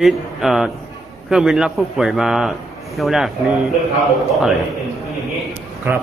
นี่เอ่อเครื่องบินรับผู้ป่วยมาเที่ยวแรกนี่เท่าไหร่ครับครับ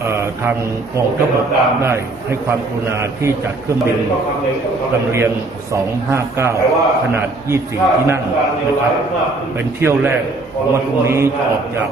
เอ่อทางกองทัพบกได้ให้ความกรุณาที่จัดเครื่องบินลำเลียง 259 ขนาด 24 ที่นั่งนะครับ เป็นเที่ยวแรกของวันพรุ่งนี้จะออกจาก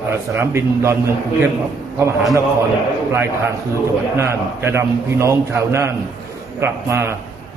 เอ่อสนามบินดอนเมืองกรุงเทพพระมหานครปลายทางคือจังหวัดน่าน จะนำพี่น้องชาวน่านกลับมา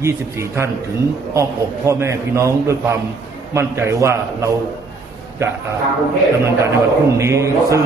24 ท่านถึงอ้อมอกพ่อแม่พี่น้องด้วยความมั่นใจว่าเราจะดำเนินการในวันพรุ่งนี้ ซึ่ง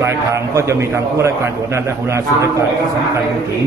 ปลายทางก็จะมีทางผู้ราชการจังหวัดน่นและหัวหน้าส่วนราชการที่สำคัญรวมถึง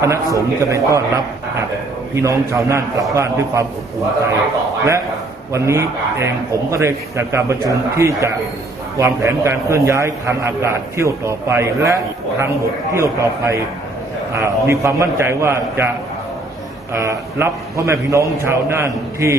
คณะสงฆ์จะไปต้อนรับพี่น้องชาวน่านกลับบ้านด้วยความอบอุ่นใจ และวันนี้เองผมก็ได้จัดการประชุมที่จะวางแผนการเคลื่อนย้ายทางอากาศเที่ยวต่อไป และทางบกเที่ยวต่อไปอมีความมั่นใจว่าจะ รับพ่อแม่พี่น้องชาวน่านที่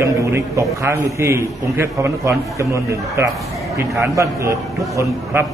ยังอยู่ในตกค้างอยู่ที่กรุงเทพมหานครจำนวนหนึ่งกลับถิ่นฐานบ้านเกิดทุกคนครับ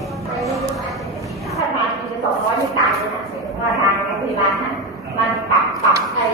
ถ้าทางคือสองร้อยไม่ต่างเลยนะว่าทางโรงพยาบาลน่ะมันปรับปรับไอ้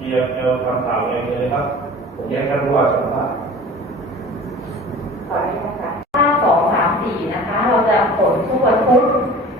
เดียวเดียวทำข่าวเองเลยครับผมแยกท่านผู้ว่าสัมภาษณ์ขออนุญาตค่ะภาคสองสามสี่นะคะ เราจะผลทุกวันพุธ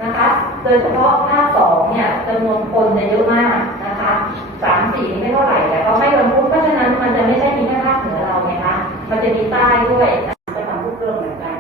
นะคะ โดยเฉพาะภาสองเนี่ยจำนวนคนจะเยอะมาก สามสี่นี่ไม่เท่าไหร่แต่ก็ไม่วันพุธเพราะฉะนั้นมันจะไม่ใช่มีแค่ภาคเหนือเราไงคะมันจะมีใต้ด้วยนะคะจะทำทุกเรื่องเหมือนกัน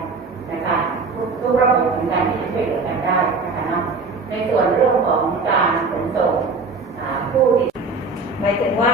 นะคะทุกทุกระบบเหมือนกันที่จะช่วยเหลือกันได้นะคะเนาะในส่วนเรื่องของการขนส่งอ่าผู้ที่หมายถึงว่า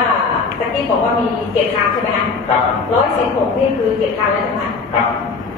ตะกี้บอกว่ามีเจ็ดทางใช่ไหมคะครับร้อยสิบหกนี่คือเจ็ดทางแล้วใช่ไหมครับ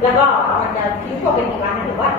แล้วก็มันจะทิ้งช่วงเป็นกี่วันหรือว่า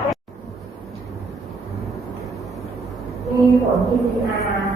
มีผล PCR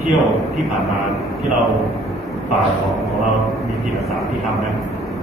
เที่ยวที่ผ่านมาที่เราฝ่ายของของเรามีจิตอาสาที่ทำนะ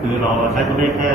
คือเราใช้ตัวเลขแค่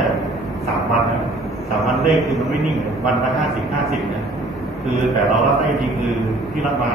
สามวันนะสามวันเลขคือมันไม่นิ่งวันละห้าสิบห้าสิบนะคือแต่เรารับได้จริงคือที่รับมา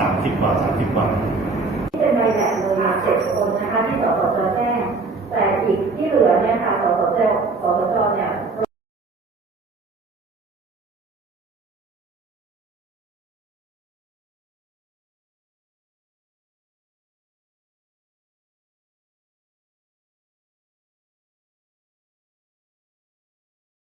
สามสิบกว่าสามสิบกว่าที่เป็นรายแบบเลยมาเจ็ดคน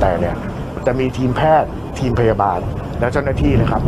แต่เนี่ยจะมีทีมแพทย์ทีมพยาบาล และเจ้าหน้าที่นะครับ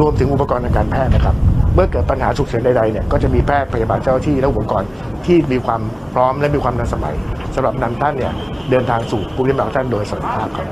รวมถึงอุปกรณ์ทางการแพทย์นะครับ เมื่อเกิดปัญหาฉุกเฉินใดๆเนี่ยก็จะมีแพทย์พยาบาลเจ้าหน้าที่และอุปกรณ์ที่มีความพร้อมและมีความทันสมัยสำหรับนำท่านเนี่ยเดินทางสู่ภูมิลำเนาท่านโดยสวัสดิภาพครับ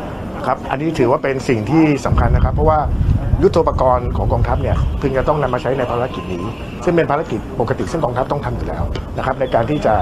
ครับ อันนี้ถือว่าเป็นสิ่งที่สำคัญนะครับ เพราะว่ายุทโธปกรณ์ของกองทัพเนี่ยพึงจะต้องนำมาใช้ในภารกิจนี้ ซึ่งเป็นภารกิจปกติซึ่งกองทัพต้องทำอยู่แล้วนะครับในการที่จะ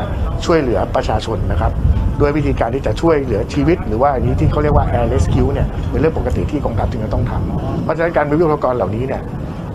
ช่วยเหลือประชาชนนะครับ ด้วยวิธีการที่จะช่วยเหลือชีวิต หรือว่าอันนี้ที่เขาเรียกว่า air rescue เนี่ยเป็นเรื่องปกติที่กองทัพจึงจะต้องทำเพราะฉะนั้นการมีวิทยากรเหล่านี้เนี่ย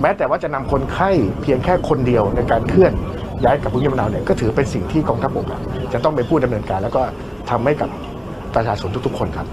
แม้แต่ว่าจะนำคนไข้เพียงแค่คนเดียวในการเคลื่อนย้ายกับภูมิลำเนาเนี่ยก็ถือเป็นสิ่งที่กองทัพบกจะต้องเป็นผู้ดำเนินการ แล้วก็ทำให้กับประชาชนทุกๆ คนครับ